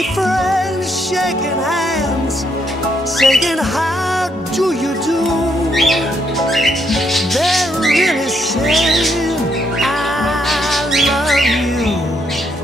Friends shaking hands, saying, How do you do? They're really saying, I love you.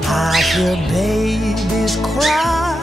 I hear babies cry.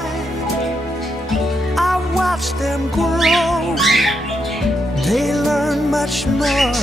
I watch them grow. They learn much more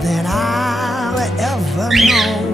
than I'll ever know.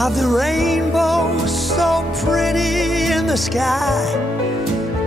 Of the rainbow, so pretty in the sky,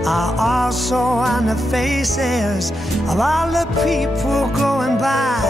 are also on the faces of all the people going by.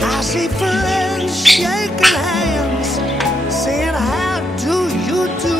I see friends shaking hands, saying, How do you do?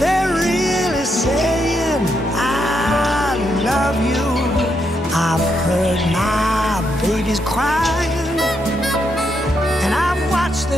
They're really saying, I love you. I've heard my babies crying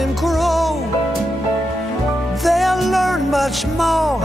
them grow. They'll learn much more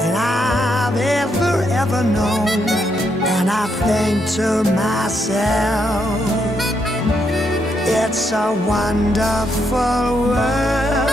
than I've ever, ever known. And I think to myself, it's a wonderful world.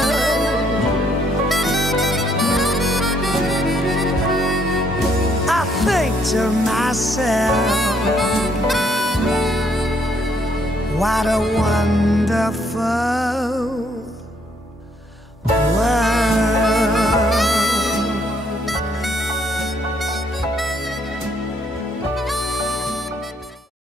I think to myself, what a wonderful